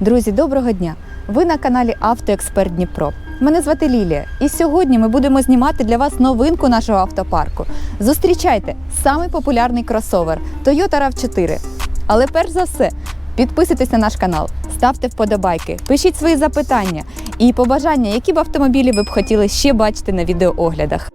Друзі, доброго дня! Ви на каналі Автоексперт Дніпро. Мене звати Лілія, і сьогодні ми будемо знімати для вас новинку нашого автопарку. Зустрічайте самий популярний кросовер Toyota RAV4. Але перш за все, підписуйтесь на наш канал, ставте вподобайки, пишіть свої запитання і побажання, які б автомобілі ви б хотіли ще бачити на відеооглядах.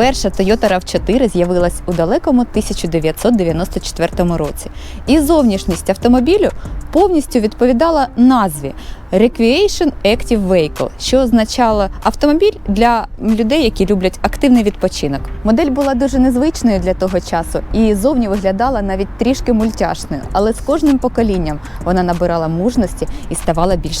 Перша Toyota RAV4 з'явилась у далекому 1994 році. І зовнішність автомобілю повністю відповідала назві Recreation Active Vehicle, що означало автомобіль для людей, які люблять активний відпочинок. Модель була дуже незвичною для того часу і зовні виглядала навіть трішки мультяшною, але з кожним поколінням вона набирала мужності і ставала більш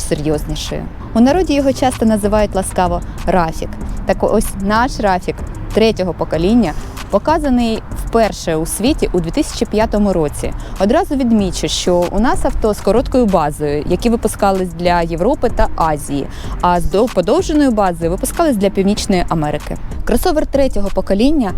серйознішою. У народі його часто називають ласкаво Рафік. Так ось наш Рафік третього покоління показаний вперше у світі у 2005 році. Одразу відмічу, що у нас авто з короткою базою, які випускались для Європи та Азії, а з до- подовженою базою випускались для Північної Америки. Кросовер третього покоління.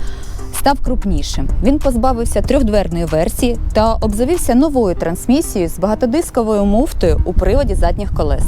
Став крупнішим. Він позбавився трьохдверної версії та обзавівся новою трансмісією з багатодисковою муфтою у приводі задніх колес.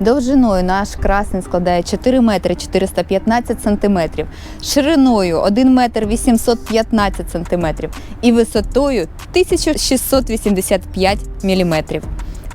Довжиною наш красень складає 4 метри 415 сантиметрів, шириною 1 метр 815 сантиметрів і висотою 1685 міліметрів.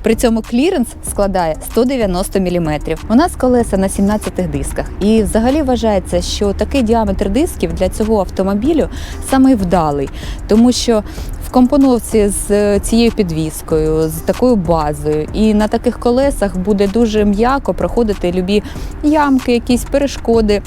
При цьому кліренс складає 190 мм. У нас колеса на 17 дисках. І взагалі вважається, що такий діаметр дисків для цього автомобілю самий вдалий, тому що в компоновці з е, цією підвіскою, з такою базою, і на таких колесах буде дуже м'яко проходити любі ямки, якісь перешкоди,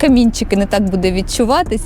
камінчики не так буде відчуватись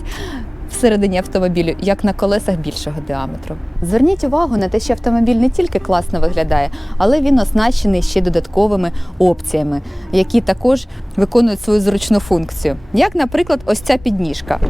всередині автомобілю, як на колесах більшого діаметру. Зверніть увагу на те, що автомобіль не тільки класно виглядає, але він оснащений ще додатковими опціями, які також виконують свою зручну функцію. Як, наприклад, ось ця підніжка.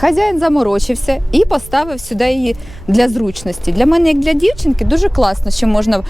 Хазяїн заморочився і поставив сюди її для зручності. Для мене, як для дівчинки, дуже класно, що можна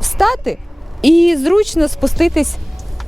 встати і зручно спуститись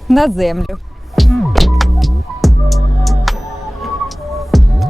на землю.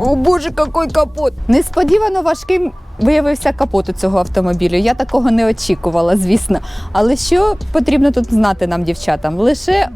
О боже, який капот! Несподівано важким виявився капот у цього автомобілю. Я такого не очікувала, звісно. Але що потрібно тут знати нам, дівчатам? Лише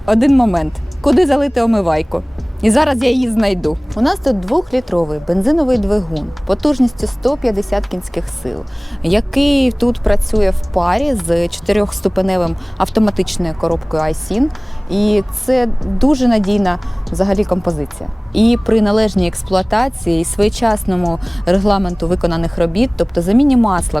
один момент: куди залити омивайку. І зараз я її знайду. У нас тут двохлітровий бензиновий двигун потужністю 150 кінських сил, який тут працює в парі з чотирьохступеневим автоматичною коробкою iSyn. І це дуже надійна взагалі композиція. І при належній експлуатації і своєчасному регламенту виконаних робіт, тобто заміні масла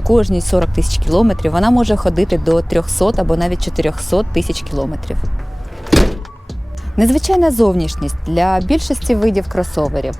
кожні 40 тисяч кілометрів, вона може ходити до 300 або навіть 400 тисяч кілометрів. Незвичайна зовнішність для більшості видів кросоверів.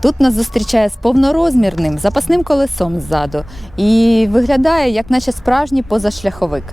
Тут нас зустрічає з повнорозмірним запасним колесом ззаду і виглядає як наче справжній позашляховик.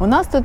У нас тут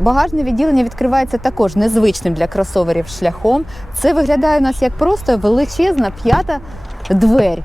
багажне відділення відкривається також незвичним для кросоверів шляхом. Це виглядає у нас як просто величезна п'ята двері.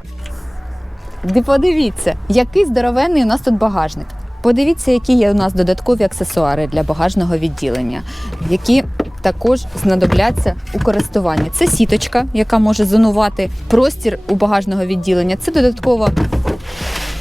Де подивіться, який здоровенний у нас тут багажник. Подивіться, які є у нас додаткові аксесуари для багажного відділення, які також знадобляться у користуванні. Це сіточка, яка може зонувати простір у багажного відділення. Це додаткова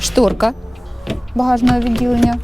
шторка багажного відділення.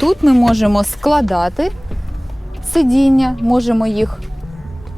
Тут ми можемо складати сидіння, можемо їх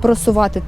просувати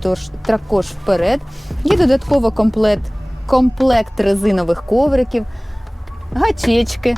також вперед. Є додатково комплект, комплект резинових ковриків, гачечки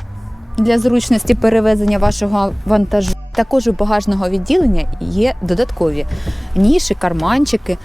для зручності перевезення вашого вантажу. Також у багажного відділення є додаткові ніші, карманчики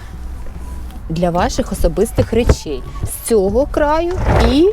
для ваших особистих речей з цього краю і,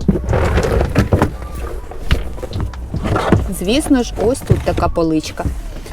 звісно ж, ось тут така поличка.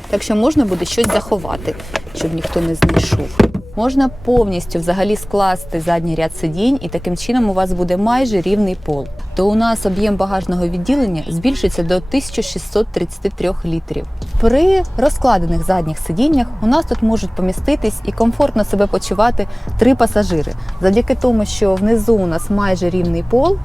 Так що можна буде щось заховати, щоб ніхто не знайшов. можна повністю взагалі скласти задній ряд сидінь, і таким чином у вас буде майже рівний пол. То у нас об'єм багажного відділення збільшиться до 1633 літрів. При розкладених задніх сидіннях у нас тут можуть поміститись і комфортно себе почувати три пасажири. Завдяки тому, що внизу у нас майже рівний пол,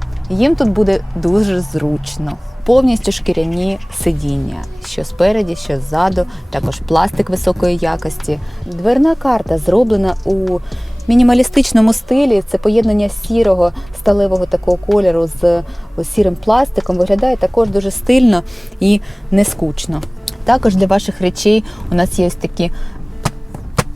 їм тут буде дуже зручно. Повністю шкіряні сидіння, що спереді, що ззаду, також пластик високої якості. Дверна карта зроблена у мінімалістичному стилі. Це поєднання сірого сталевого такого кольору з сірим пластиком. Виглядає також дуже стильно і не скучно. Також для ваших речей у нас є ось такі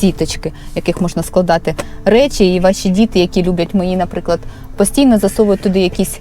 сіточки, в яких можна складати речі, і ваші діти, які люблять мої, наприклад, постійно засовують туди якісь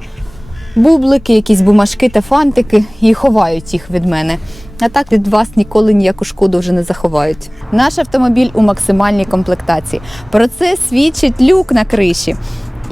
бублики, якісь бумажки та фантики і ховають їх від мене. А так від вас ніколи ніяку шкоду вже не заховають. Наш автомобіль у максимальній комплектації. Про це свідчить люк на криші.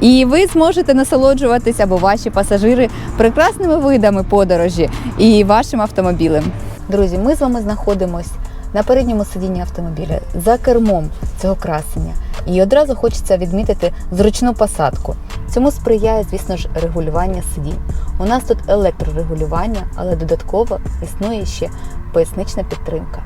І ви зможете насолоджуватися або ваші пасажири прекрасними видами подорожі і вашим автомобілем. Друзі, ми з вами знаходимось на передньому сидінні автомобіля за кермом цього красення. І одразу хочеться відмітити зручну посадку. Цьому сприяє, звісно ж, регулювання сидінь. У нас тут електрорегулювання, але додатково існує ще пояснична підтримка.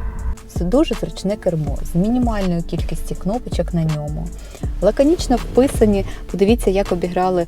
Це дуже зручне кермо з мінімальною кількістю кнопочок на ньому. Лаконічно вписані. Подивіться, як обіграли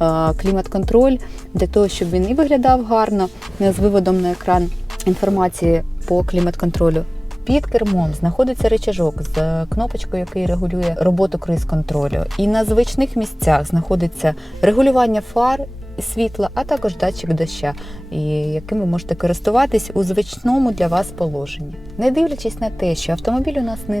клімат-контроль для того, щоб він і виглядав гарно з виводом на екран інформації по клімат-контролю. Під кермом знаходиться речажок з кнопочкою, який регулює роботу криз контролю. І на звичних місцях знаходиться регулювання фар світла, а також датчик доща, яким ви можете користуватись у звичному для вас положенні. Не дивлячись на те, що автомобіль у нас не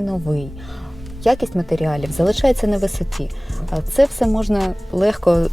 новий. Якість матеріалів залишається на висоті. Це все можна легко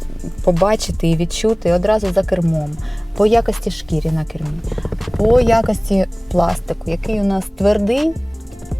побачити і відчути одразу за кермом, по якості шкірі на кермі, по якості пластику, який у нас твердий,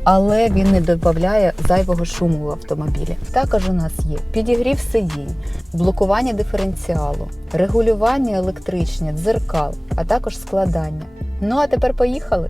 але він не додає зайвого шуму в автомобілі. Також у нас є підігрів сидінь, блокування диференціалу, регулювання електричне, дзеркал, а також складання. Ну а тепер поїхали.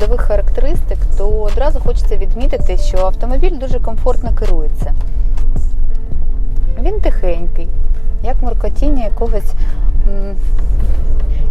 Їздових характеристик, то одразу хочеться відмітити, що автомобіль дуже комфортно керується. Він тихенький, як муркотіння якогось,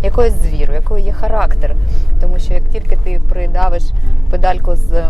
якогось звіру, якого є характер. Тому що як тільки ти придавиш педальку з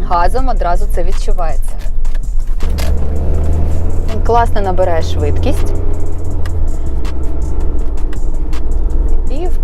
газом, одразу це відчувається. Він класно набирає швидкість.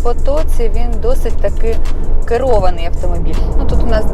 Потоці він досить таки керований автомобіль. Ну тут у нас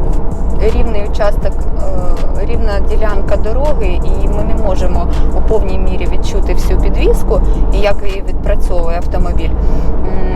рівний участок, е, рівна ділянка дороги, і ми не можемо у повній мірі відчути всю підвіску і як її відпрацьовує автомобіль.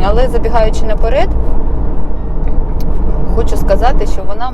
Але забігаючи наперед, хочу сказати, що вона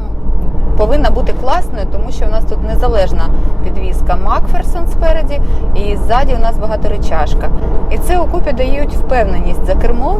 повинна бути класною, тому що у нас тут незалежна підвіска Макферсон спереді, і ззаді у нас багаторечашка. І це окупі дають впевненість за кермом,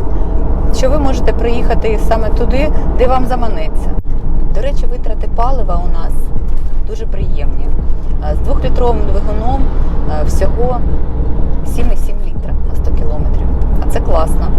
що ви можете приїхати саме туди, де вам заманеться. До речі, витрати палива у нас дуже приємні. Е, З двохлітровим двигуном е, всього 7,7 літра на 100 кілометрів. А це класно.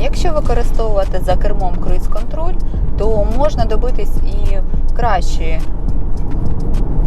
Якщо використовувати за кермом круїз-контроль, то можна добитись і кращої,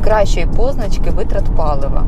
кращої позначки витрат палива.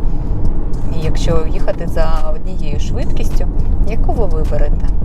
Якщо їхати за однією швидкістю, яку ви виберете.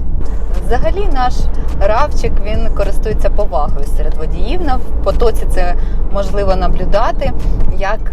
Взагалі наш равчик він користується повагою серед водіїв. На потоці це можливо наблюдати, як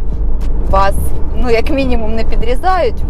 вас, ну як мінімум, не підрізають.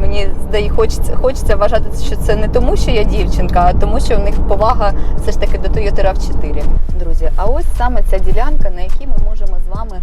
Мені здає, хочеться, хочеться вважати, що це не тому, що я дівчинка, а тому, що в них повага все ж таки до Toyota RAV4. Друзі, а ось саме ця ділянка, на якій ми можемо з вами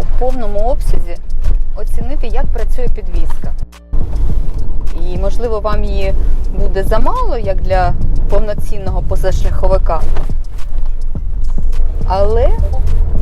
у повному обсязі оцінити, як працює підвізка. І можливо вам її буде замало, як для повноцінного позашляховика. Але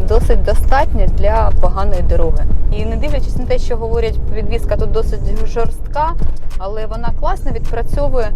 досить достатньо для поганої дороги. І не дивлячись на те, що говорять, підвізка тут досить жорстка, але вона класно відпрацьовує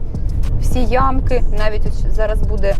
всі ямки. Навіть ось зараз буде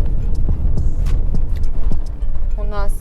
у нас,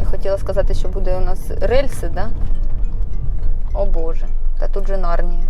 я хотіла сказати, що буде у нас рельси, да? О Боже, та тут же нарнія.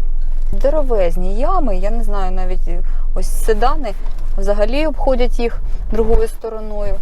Здоровезні ями, я не знаю, навіть ось седани взагалі обходять їх другою стороною.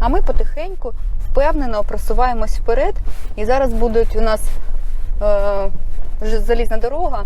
А ми потихеньку, впевнено просуваємось вперед. І зараз будуть у нас е, вже залізна дорога.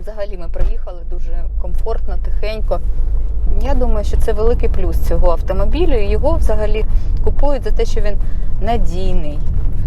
Взагалі ми проїхали дуже комфортно, тихенько. Я думаю, що це великий плюс цього автомобілю. Його взагалі купують за те, що він надійний,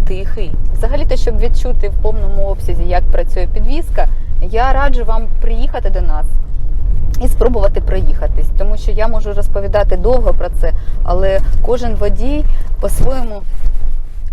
тихий. Взагалі, те, щоб відчути в повному обсязі, як працює підвізка, я раджу вам приїхати до нас і спробувати проїхатись, тому що я можу розповідати довго про це, але кожен водій по-своєму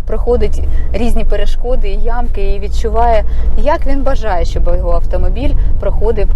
проходить різні перешкоди і ямки і відчуває, як він бажає, щоб його автомобіль проходив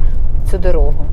цю дорогу.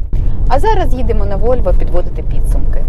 А зараз їдемо на Вольво підводити підсумки.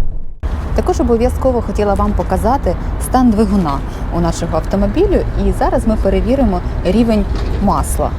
Також обов'язково хотіла вам показати стан двигуна у нашого автомобілю, і зараз ми перевіримо рівень масла.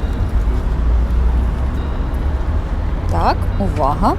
Так, увага.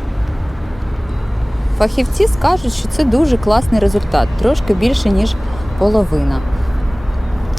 Фахівці скажуть, що це дуже класний результат, трошки більше, ніж половина.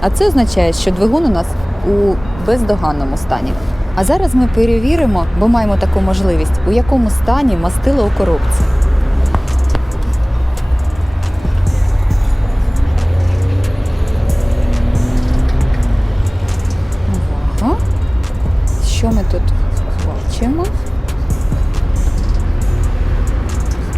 А це означає, що двигун у нас у бездоганному стані. А зараз ми перевіримо, бо маємо таку можливість, у якому стані мастило у коробці.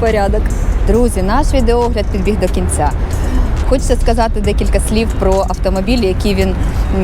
Порядок. Друзі, наш відеогляд підбіг до кінця. Хочеться сказати декілька слів про автомобіль, який він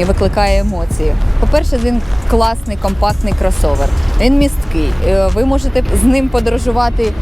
викликає емоції. По-перше, він класний компактний кросовер. Він місткий. Е, Ви можете з ним подорожувати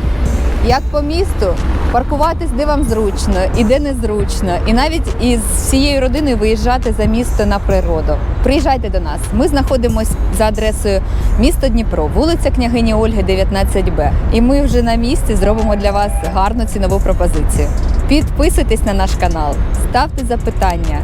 як по місту, паркуватись, де вам зручно і де незручно, і навіть із всією родиною виїжджати за місто на природу. Приїжджайте до нас. Ми знаходимося за адресою місто Дніпро, вулиця княгині Ольги, 19Б. І ми вже на місці зробимо для вас гарну цінову пропозицію. Підписуйтесь на наш канал, ставте запитання,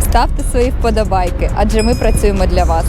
ставте свої вподобайки, адже ми працюємо для вас.